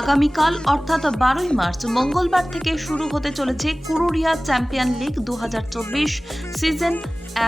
আগামীকাল, অর্থাৎ বারোই মার্চ, মঙ্গলবার থেকে শুরু হতে চলেছে কুরুরিয়া চ্যাম্পিয়ন লিগ দু হাজার চব্বিশ সিজন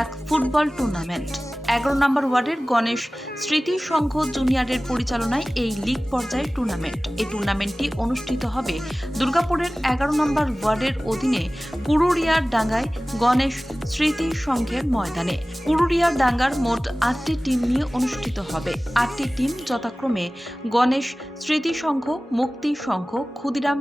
এক ফুটবল টুর্নামেন্ট। এগারো নম্বর ওয়ার্ডের গণেশ স্মৃতি সংঘ জুনিয়রের পরিচালনায় এই লিগ পর্যায়ের টুর্নামেন্ট। এই টুর্নামেন্টটি অনুষ্ঠিত হবে দুর্গাপুরের এগারো নম্বর ওয়ার্ডের অধীনে পুরুলিয়ার ডাঙ্গায় গণেশ স্মৃতি সংঘের ময়দানে। পুরুলিয়ার ডাঙ্গার মোট আটটি টিম নিয়ে অনুষ্ঠিত হবে। আটটি টিম যথাক্রমে গণেশ স্মৃতি সংঘ, মুক্তি সংঘ, ক্ষুদিরাম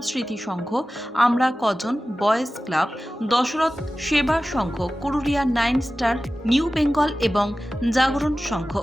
স্মৃতি সংঘ, আমরা কজন, বয়েজ ক্লাব, দশরথ সেবা সংঘ, Kururia nine star, new Bengal এবং জাগরণ সংঘ।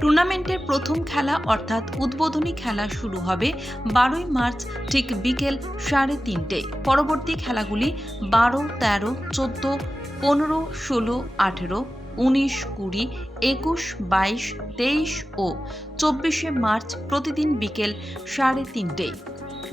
টুর্নামেন্টের প্রথম খেলা অর্থাৎ উদ্বোধনী খেলা শুরু হবে বারোই মার্চ ঠিক বিকেল সাড়ে তিনটে। পরবর্তী খেলাগুলি বারো, তেরো, চোদ্দ, পনেরো, ষোলো, আঠেরো, উনিশ, কুড়ি, একুশ, বাইশ, তেইশ ও চব্বিশে মার্চ প্রতিদিন বিকেল সাড়ে তিনটে।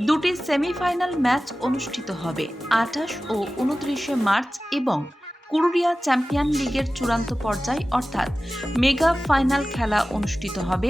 দুটি সেমিফাইনাল ম্যাচ অনুষ্ঠিত হবে আঠাশ ও উনত্রিশে মার্চ এবং কুরুরিয়া চ্যাম্পিয়ন লিগের চূড়ান্ত পর্যায় অর্থাৎ মেগা ফাইনাল খেলা অনুষ্ঠিত হবে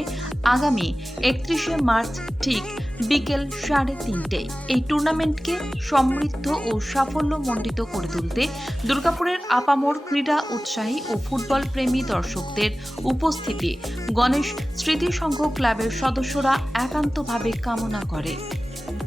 আগামী একত্রিশে মার্চ ঠিক বিকেল সাড়ে তিনটে। এই টুর্নামেন্টকে সমৃদ্ধ ও সাফল্যমণ্ডিত করে তুলতে দুর্গাপুরের আপামোর ক্রীড়া উৎসাহী ও ফুটবল প্রেমী দর্শকদের উপস্থিতি গণেশ স্মৃতি সংঘ ক্লাবের সদস্যরা একান্তভাবে কামনা করে।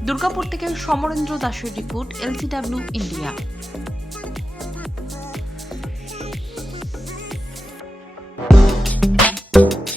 দুর্গাপুর থেকে সমরেন্দ্র দাসের রিপোর্ট, এলসিডাব্লিউ, ইন্ডিয়া।